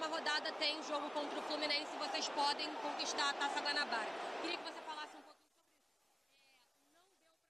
próxima rodada tem jogo contra o Fluminense e vocês podem conquistar a Taça Guanabara. Queria que você falasse um pouquinho sobre isso.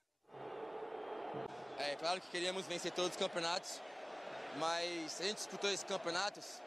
É claro que queríamos vencer todos os campeonatos, mas se a gente disputou esses campeonatos,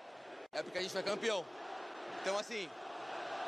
é porque a gente foi campeão. Então, assim,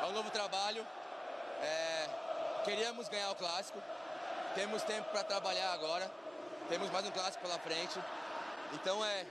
é um novo trabalho. É, queríamos ganhar o clássico, temos tempo para trabalhar agora, temos mais um clássico pela frente. Então é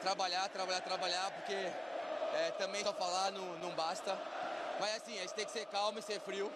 trabalhar, trabalhar, trabalhar, porque é, também só falar não, não, basta. Mas assim, a gente tem que ser calmo e ser frio.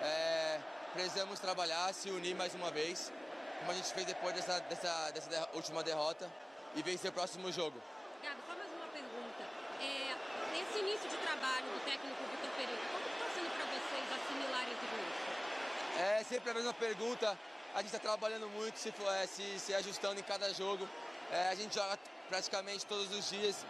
É, precisamos trabalhar, se unir mais uma vez, como a gente fez depois dessa, dessa, dessa última derrota, e vencer o próximo jogo. Gabi, só mais uma pergunta. É, esse início de trabalho do técnico Vitor Pereira, como está sendo para vocês assimilarem tudo isso? É sempre a mesma pergunta. A gente está trabalhando muito, se, é, se, se ajustando em cada jogo. É, a gente joga praticamente todos os dias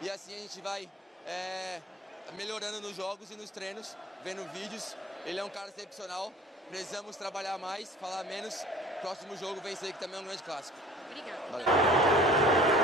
e assim a gente vai é, melhorando nos jogos e nos treinos, vendo vídeos. Ele é um cara excepcional, precisamos trabalhar mais, falar menos. Próximo jogo vencer, que também é um grande clássico. Obrigada. Valeu.